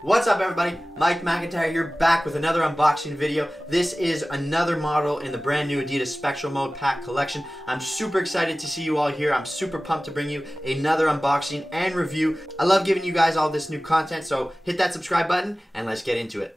What's up everybody? Mike McIntyre here back with another unboxing video. This is another model in the brand new Adidas Spectral Mode Pack collection. I'm super excited to see you all here. I'm super pumped to bring you another unboxing and review. I love giving you guys all this new content, so hit that subscribe button and let's get into it.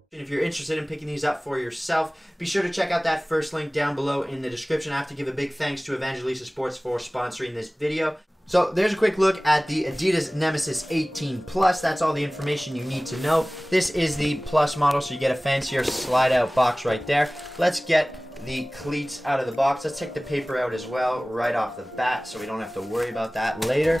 You're interested in picking these up for yourself, be sure to check out that first link down below in the description. I have to give a big thanks to Evangelista Sports for sponsoring this video. So there's a quick look at the Adidas Nemeziz 18 Plus. That's all the information you need to know. This is the Plus model, so you get a fancier slide out box right there. Let's get the cleats out of the box. Let's take the paper out as well right off the bat so we don't have to worry about that later.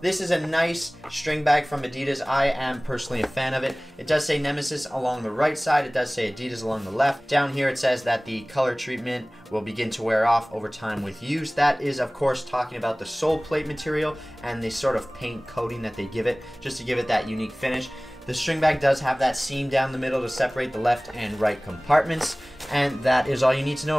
This is a nice string bag from Adidas. I am personally a fan of it. It does say Nemeziz along the right side. It does say Adidas along the left. Down here it says that the color treatment will begin to wear off over time with use. That is of course talking about the sole plate material and the sort of paint coating that they give it just to give it that unique finish. The string bag does have that seam down the middle to separate the left and right compartments and that is all you need to know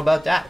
about that.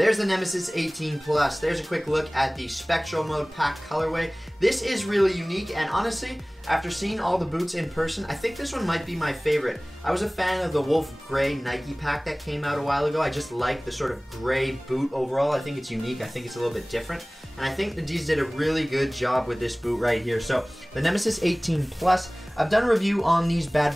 There's the Nemeziz 18 Plus. There's a quick look at the Spectral Mode Pack colorway. This is really unique and honestly, after seeing all the boots in person, I think this one might be my favorite. I was a fan of the Wolf Gray Nike pack that came out a while ago. I just like the sort of gray boot overall. I think it's unique. I think it's a little bit different. And I think the D's did a really good job with this boot right here. So the Nemeziz 18 Plus, I've done a review on these bad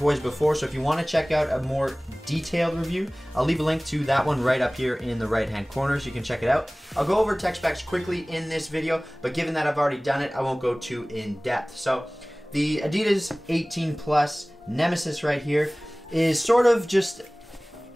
boys before, so if you want to check out a more detailed review, I'll leave a link to that one right up here in the right hand corner so you can check it out. I'll go over tech specs quickly in this video, but given that I've already done it, I won't go too in depth. So the Adidas 18 Plus Nemeziz right here is sort of just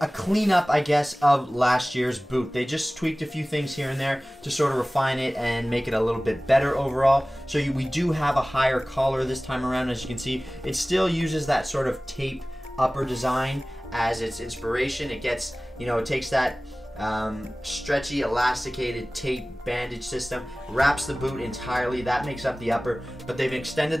a cleanup, I guess, of last year's boot. They just tweaked a few things here and there to sort of refine it and make it a little bit better overall. So you, we do have a higher collar this time around, as you can see. It still uses that sort of tape upper design as its inspiration. It gets, you know, it takes that um, stretchy, elasticated tape bandage system, wraps the boot entirely. That makes up the upper, but they've extended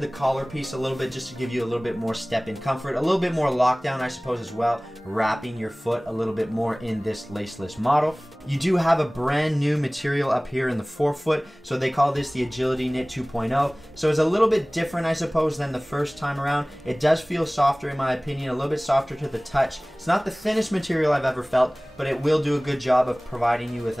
the collar piece a little bit just to give you a little bit more step in comfort, a little bit more lockdown, I suppose, as well, wrapping your foot a little bit more in this laceless model. You do have a brand new material up here in the forefoot, so they call this the Agility Knit 2.0. So it's a little bit different, I suppose, than the first time around. It does feel softer, in my opinion, a little bit softer to the touch. It's not the thinnest material I've ever felt, but it will do a good job of providing you with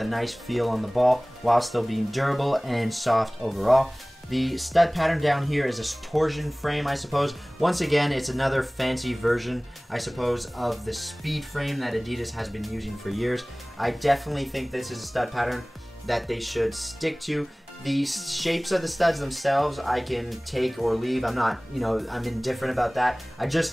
a nice feel on the ball while still being durable and soft overall. The stud pattern down here is a torsion frame, I suppose. Once again, it's another fancy version, I suppose, of the speed frame that Adidas has been using for years. I definitely think this is a stud pattern that they should stick to. The shapes of the studs themselves, I can take or leave. I'm not, you know, I'm indifferent about that. I just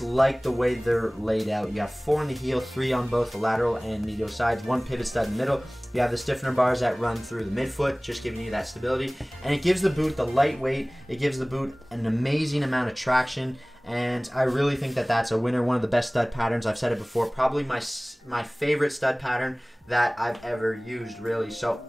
like the way they're laid out. You have four in the heel, three on both the lateral and medial sides, one pivot stud in the middle. You have the stiffener bars that run through the midfoot, just giving you that stability. And it gives the boot the lightweight. It gives the boot an amazing amount of traction. And I really think that that's a winner. One of the best stud patterns. I've said it before. Probably my my favorite stud pattern that I've ever used, really. So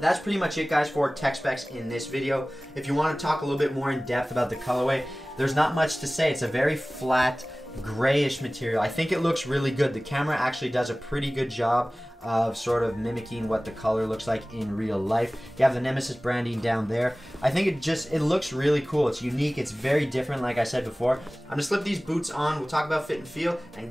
that's pretty much it guys for tech specs in this video. If you want to talk a little bit more in depth about the colorway, there's not much to say. It's a very flat grayish material. I think it looks really good. The camera actually does a pretty good job of sort of mimicking what the color looks like in real life. You have the Nemeziz branding down there. I think it just, it looks really cool. It's unique. It's very different, like I said before. I'm going to slip these boots on. We'll talk about fit and feel and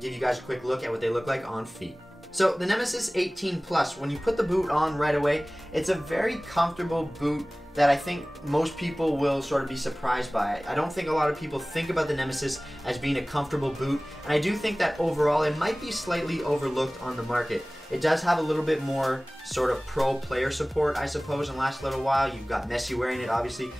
give you guys a quick look at what they look like on feet. So the Nemeziz 18 Plus, when you put the boot on right away, it's a very comfortable boot that I think most people will sort of be surprised by. I don't think a lot of people think about the Nemeziz as being a comfortable boot, and I do think that overall it might be slightly overlooked on the market. It does have a little bit more sort of pro player support, I suppose, in the last little while. You've got Messi wearing it, obviously,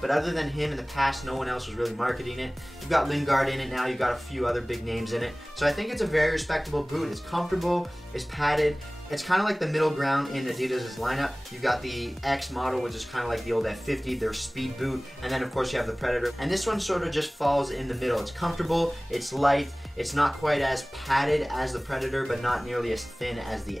but other than him in the past, no one else was really marketing it. You've got Lingard in it now. You've got a few other big names in it. So I think it's a very respectable boot. It's comfortable, it's padded, it's kind of like the middle ground in Adidas' lineup. You've got the X model, which is kind of like the old F50, their speed boot, and then of course you have the Predator. And this one sort of just falls in the middle. It's comfortable, it's light, It's not quite as padded as the Predator, but not nearly as thin as the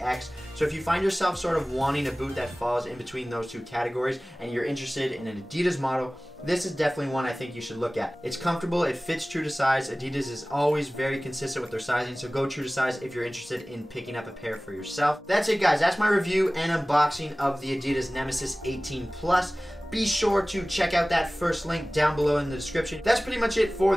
X. So if you find yourself sort of wanting a boot that falls in between those two categories and you're interested in an Adidas model, this is definitely one I think you should look at. It's comfortable, it fits true to size. Adidas is always very consistent with their sizing, so go true to size if you're interested in picking up a pair for yourself. That's it guys, that's my review and unboxing of the Adidas Nemeziz 18 Plus be sure to check out that first link down below in the description. That's pretty much it for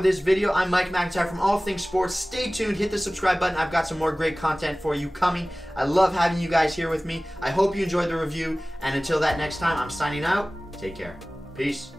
this video. I'm Mike McIntyre from All Things Sports. Stay tuned, hit the subscribe button. I've got some more great content for you coming. I love having you guys here with me. I hope you enjoyed the review, and until that next time, I'm signing out. Take care. Peace.